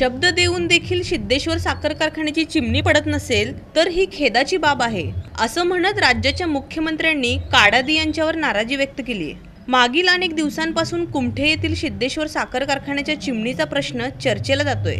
शब्द देऊन देखील सिद्धेश्वर साखर कारखान्याची चिमणी पडत नसेल तर ही खेदाची बाब आहे असं म्हणत राज्याच्या मुख्यमंत्र्यांनी काडादी यांच्यावर नाराजी व्यक्त केली. आहे मागील अनेक दिवसांपासून कुमठे येथील सिद्धेश्वर साखर कारखान्याच्या चिमणीचा प्रश्न चर्चेला जातोय.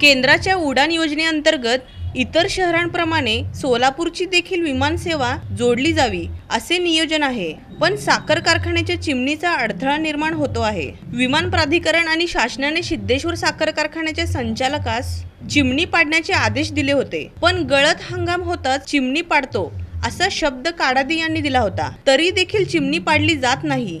केंद्राच्या उडान योजनेअंतर्गत इतर शहरांप्रमाणे सोलापूरची देखील विमानसेवा जोडली जावी असे नियोजन आहे. पण साखर कारखान्याच्या चिमणीचा अडथळा निर्माण होतो आहे. विमान प्राधिकरण आणि शासनाने सिद्धेश्वर साखर कारखान्याच्या संचालकास चिमणी पाडण्याचे आदेश दिले होते. पण गळत हंगाम होताच चिमणी पाडतो असा शब्द काडादी यांनी दिला होता. तरी देखील चिमणी पाडली जात नाही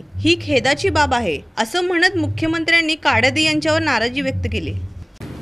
ही खेदाची बाब आहे असं म्हणत मुख्यमंत्र्यांनी काडादी यांच्यावर नाराजी व्यक्त केली.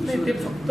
नाही ते फक्त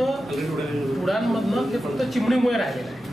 उडानमधनं ते फक्त चिमणीमुळे राहिलेलं आहे.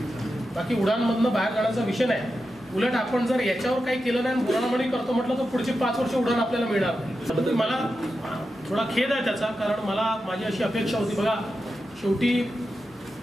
बाकी उडानमधनं बाहेर जाण्याचा विषय नाही. उलट आपण जर याच्यावर काही केलं नाही आणि करतो म्हटलं तर पुढची पाच वर्ष उडान आपल्याला मिळणार नाही. मला थोडा खेद आहे त्याचा कारण मला माझी अशी अपेक्षा होती बघा शेवटी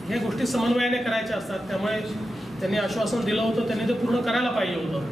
ह्या गोष्टी समन्वयाने करायच्या असतात. त्यामुळे त्यांनी आश्वासन दिलं होतं त्यांनी ते पूर्ण करायला पाहिजे होतं.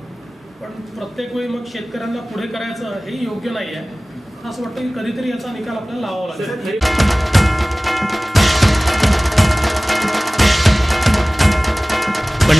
पण प्रत्येक वेळी मग शेतकऱ्यांना पुढे करायचं हेही योग्य नाही आहे असं वाटतं की कधीतरी याचा निकाल आपल्याला लावावा लागेल.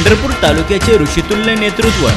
पंढरपूर तालुक्याचे ऋषितुल्य नेतृत्व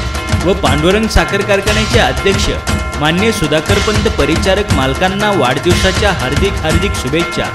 व पांडुरंग साखर कारखान्याचे अध्यक्ष मान्य सुधाकरपंत परिचारक मालकांना वाढदिवसाच्या हार्दिक हार्दिक शुभेच्छा.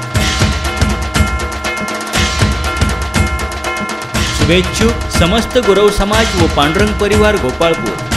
शुभेच्छुक समस्त गुरव समाज व पांडुरंग परिवार गोपाळपूर.